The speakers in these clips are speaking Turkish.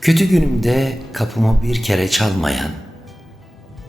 Kötü günümde kapımı bir kere çalmayan,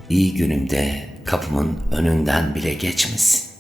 iyi günümde kapımın önünden bile geçmesin.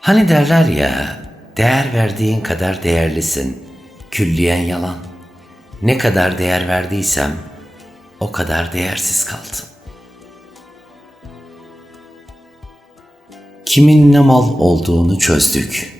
Hani derler ya, değer verdiğin kadar değerlisin, külliyen yalan. Ne kadar değer verdiysem, o kadar değersiz kaldım. Kimin ne mal olduğunu çözdük.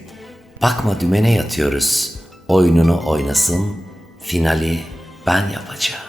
Bakma dümene yatıyoruz. Oyununu oynasın, finali ben yapacağım.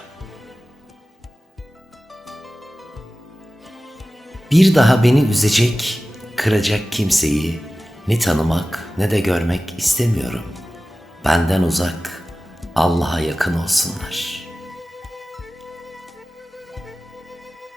Bir daha beni üzecek, kıracak kimseyi ne tanımak ne de görmek istemiyorum. Benden uzak, Allah'a yakın olsunlar.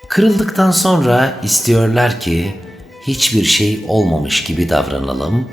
Kırıldıktan sonra istiyorlar ki hiçbir şey olmamış gibi davranalım.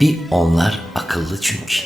Bir onlar akıllı çünkü.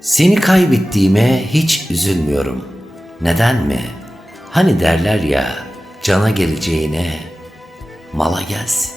Seni kaybettiğime hiç üzülmüyorum. Neden mi? Hani derler ya, cana geleceğine mala gelsin.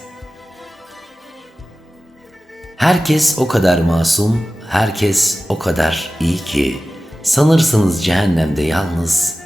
Herkes o kadar masum, herkes o kadar iyi ki sanırsınız cehennemde yalnız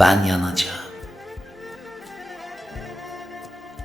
ben yanacağım.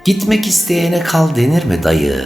Gitmek isteyene kal denir mi dayı?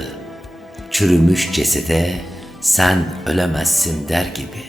Çürümüş cesede sen ölemezsin der gibi.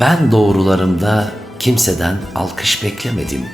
Ben doğrularımda kimseden alkış beklemedim.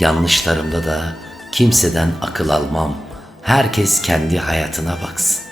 Yanlışlarımda da kimseden akıl almam. Herkes kendi hayatına baksın.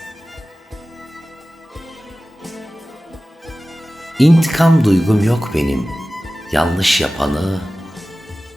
İntikam duygum yok benim. Yanlış yapanı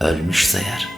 ölmüş sayar.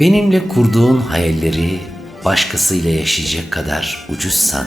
Benimle kurduğun hayalleri başkasıyla yaşayacak kadar ucuzsan,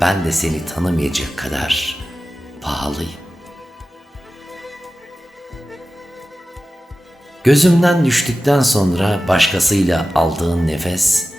ben de seni tanımayacak kadar pahalıyım. Gözümden düştükten sonra başkasıyla aldığın nefes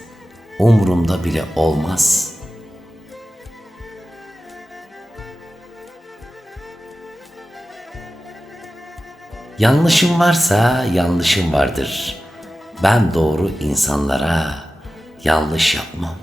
umurumda bile olmaz. Yanlışım varsa yanlışım vardır. Ben doğru insanlara yanlış yapmam.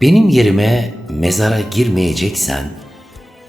Benim yerime mezara girmeyeceksen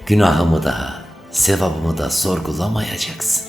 günahımı da sevabımı da sorgulamayacaksın.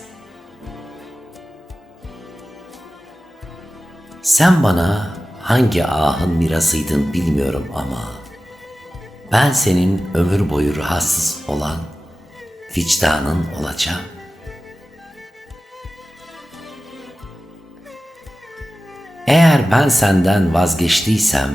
Sen bana hangi ahın mirasıydın bilmiyorum ama ben senin ömür boyu rahatsız olan vicdanın olacağım. Eğer ben senden vazgeçtiysem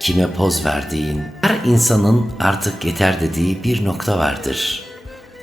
kime poz verdiğin, her insanın artık yeter dediği bir nokta vardır.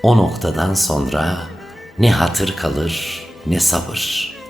O noktadan sonra ne hatır kalır ne sabır.''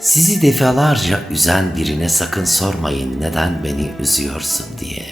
Sizi defalarca üzen birine sakın sormayın neden beni üzüyorsun diye.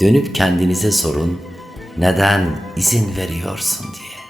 Dönüp kendinize sorun neden izin veriyorsun diye.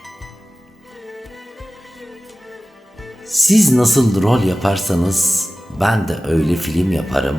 Siz nasıl rol yaparsanız ben de öyle film yaparım.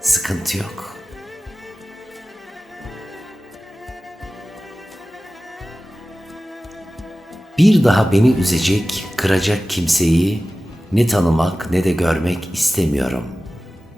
Sıkıntı yok. Bir daha beni üzecek, kıracak kimseyi ne tanımak ne de görmek istemiyorum.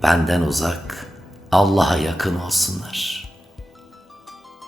Benden uzak, Allah'a yakın olsunlar.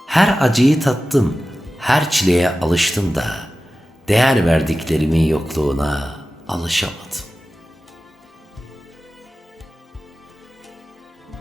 Her acıyı tattım, her çileye alıştım da değer verdiklerimin yokluğuna alışamadım.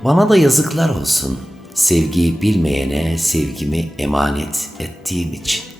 Bana da yazıklar olsun sevgiyi bilmeyene sevgimi emanet ettiğim için.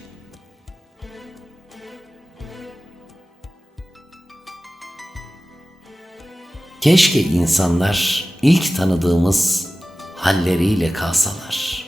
Keşke insanlar ilk tanıdığımız halleriyle kalsalar.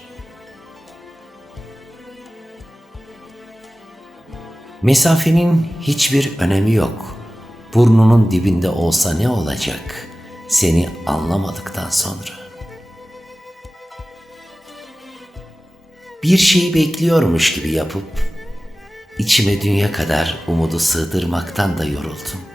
Mesafenin hiçbir önemi yok. Burnunun dibinde olsa ne olacak seni anlamadıktan sonra? Bir şeyi bekliyormuş gibi yapıp İçime dünya kadar umudu sığdırmaktan da yoruldum.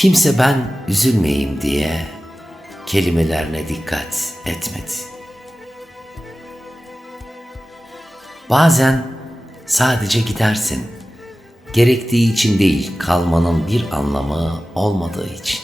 Kimse ben üzülmeyeyim diye kelimelerine dikkat etmedi. Bazen sadece gidersin. Gerektiği için değil, kalmanın bir anlamı olmadığı için.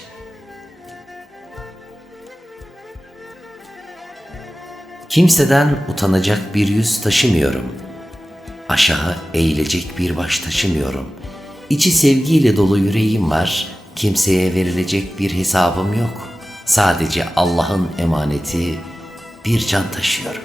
Kimseden utanacak bir yüz taşımıyorum. Aşağı eğilecek bir baş taşımıyorum. İçi sevgiyle dolu yüreğim var. Kimseye verilecek bir hesabım yok. Sadece Allah'ın emaneti bir can taşıyorum.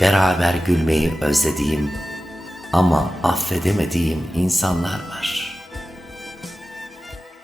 Beraber gülmeyi özlediğim ama affedemediğim insanlar var.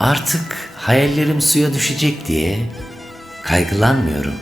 Artık hayallerim suya düşecek diye kaygılanmıyorum.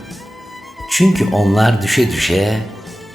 Çünkü onlar düşe düşe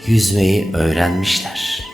yüzmeyi öğrenmişler.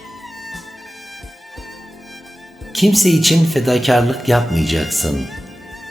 Kimse için fedakarlık yapmayacaksın.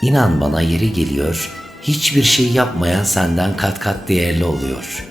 İnan bana yeri geliyor, hiçbir şey yapmayan senden kat kat değerli oluyor.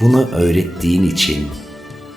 Bunu öğrettiğin için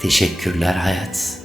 teşekkürler hayat.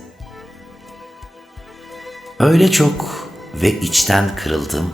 Öyle çok ve içten kırıldım.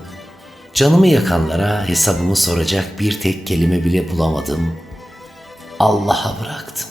Canımı yakanlara hesabımı soracak bir tek kelime bile bulamadım.'' Allah'a bıraktım.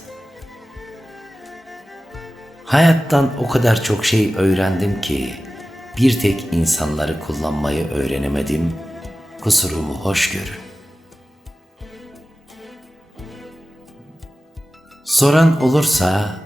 Hayattan o kadar çok şey öğrendim ki bir tek insanları kullanmayı öğrenemedim. Kusurumu hoş görün. Soran olursa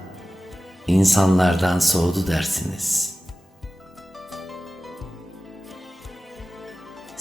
insanlardan soğudu dersiniz.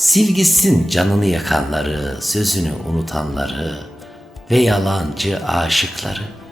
Sil gitsin canını yakanları, sözünü unutanları, ve yalancı aşıkları.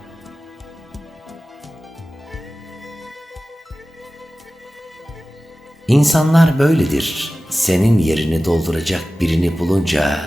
İnsanlar böyledir. Senin yerini dolduracak birini bulunca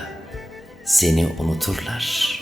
seni unuturlar.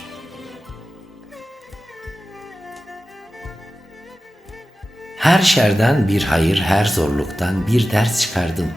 Her şerden bir hayır, her zorluktan bir ders çıkardım.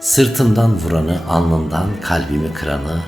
Sırtımdan vuranı, alnından kalbimi kıranı,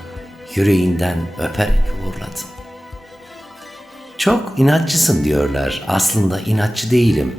yüreğinden öperek uğurladım. Çok inatçısın diyorlar. Aslında inatçı değilim.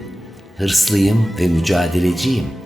Hırslıyım ve mücadeleciyim.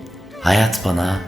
Hayat bana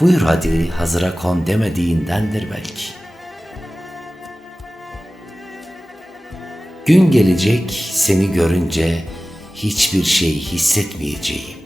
buyur hadi hazıra kon demediğindendir belki. Gün gelecek seni görünce hiçbir şey hissetmeyeceğim.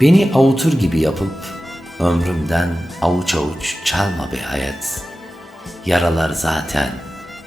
Beni avutur gibi yapıp ömrümden avuç avuç çalma be hayat. Yaralar zaten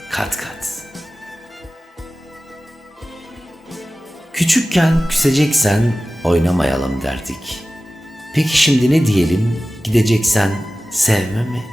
kat kat. Küçükken küseceksen oynamayalım derdik. Peki şimdi ne diyelim gideceksen sevme mi?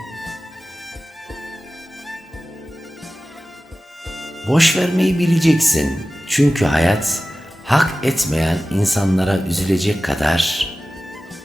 Boş vermeyi bileceksin. Çünkü hayat hak etmeyen insanlara üzülecek kadar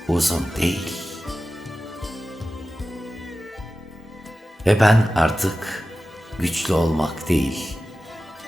uzun değil. Ve ben artık güçlü olmak değil,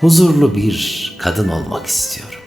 huzurlu bir kadın olmak istiyorum.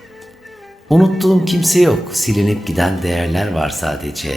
Unuttuğum kimse yok, silinip giden değerler var sadece.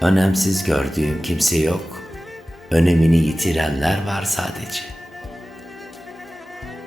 Önemsiz gördüğüm kimse yok, önemini yitirenler var sadece.''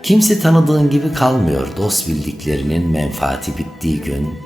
Kimse tanıdığın gibi kalmıyor. Dost bildiklerinin menfaati bittiği gün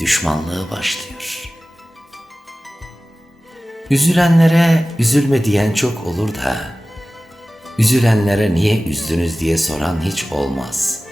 düşmanlığı başlıyor. Üzülenlere üzülme diyen çok olur da üzülenlere niye üzdünüz diye soran hiç olmaz.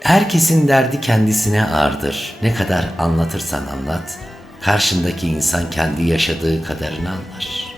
Herkesin derdi kendisine ağırdır. Ne kadar anlatırsan anlat, karşındaki insan kendi yaşadığı kadarını anlar.''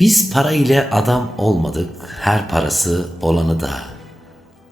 Biz para ile adam olmadık, her parası olanı da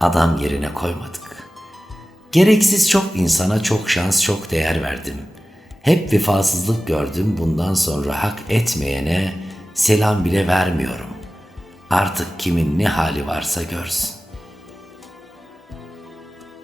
adam yerine koymadık. Gereksiz çok insana çok şans, çok değer verdim. Hep vefasızlık gördüm, bundan sonra hak etmeyene selam bile vermiyorum. Artık kimin ne hali varsa görsün.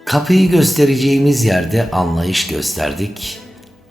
Kapıyı göstereceğimiz yerde anlayış gösterdik.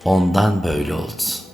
Ondan böyle oldu.''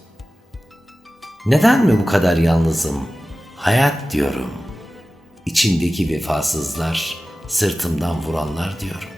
Neden mi bu kadar yalnızım? Hayat diyorum. İçindeki vefasızlar, sırtımdan vuranlar diyorum.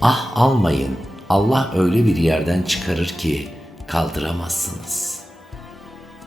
Ah almayın, Allah öyle bir yerden çıkarır ki kaldıramazsınız.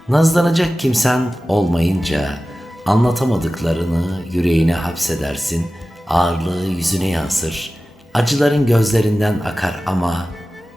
Nazlanacak kimsen olmayınca anlatamadıklarını yüreğine hapsedersin, ağırlığı yüzüne yansır, acıların gözlerinden akar ama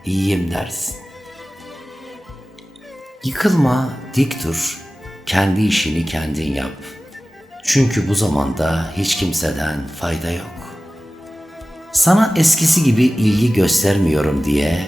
iyiyim dersin. Yıkılma, dik dur, kendi işini kendin yap. Çünkü bu zamanda hiç kimseden fayda yok. Sana eskisi gibi ilgi göstermiyorum diye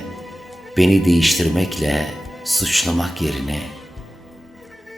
beni değiştirmekle suçlamak yerine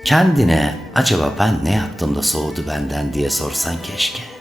kendine acaba ben ne yaptım da soğudu benden diye sorsan keşke.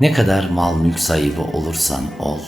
Ne kadar mal mülk sahibi olursan ol,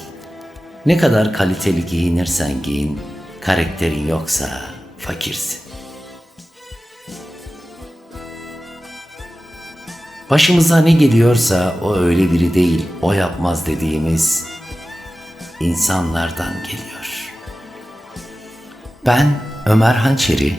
ne kadar kaliteli giyinirsen giyin, karakterin yoksa fakirsin. Başımıza ne geliyorsa o öyle biri değil, o yapmaz dediğimiz insanlardan geliyor. Ben Ömer Hançeri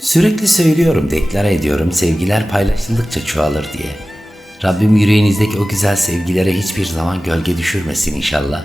sürekli söylüyorum, deklare ediyorum sevgiler paylaşıldıkça çoğalır diye. Rabbim yüreğinizdeki o güzel sevgilere hiçbir zaman gölge düşürmesin inşallah.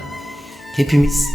Hepimiz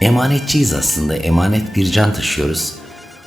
emanetçiyiz aslında, emanet bir can taşıyoruz.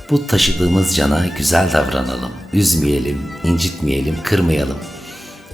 Bu taşıdığımız cana güzel davranalım, üzmeyelim, incitmeyelim, kırmayalım.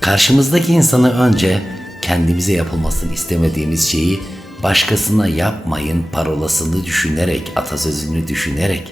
Karşımızdaki insanı önce kendimize yapılmasını istemediğimiz şeyi başkasına yapmayın parolasını düşünerek, atasözünü düşünerek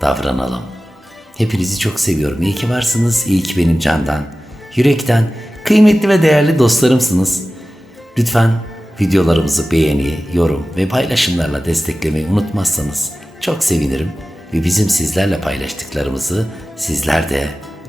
davranalım. Hepinizi çok seviyorum. İyi ki varsınız. İyi ki benim candan, yürekten, kıymetli ve değerli dostlarımsınız. Lütfen videolarımızı beğeni, yorum ve paylaşımlarla desteklemeyi unutmazsanız çok sevinirim. Ve bizim sizlerle paylaştıklarımızı sizler de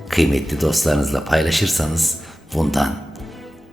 kıymetli dostlarınızla paylaşırsanız bundan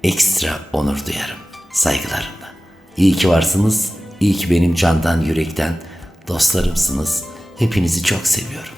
ekstra onur duyarım. Saygılarımla. İyi ki varsınız. İyi ki benim candan yürekten dostlarımsınız. Hepinizi çok seviyorum.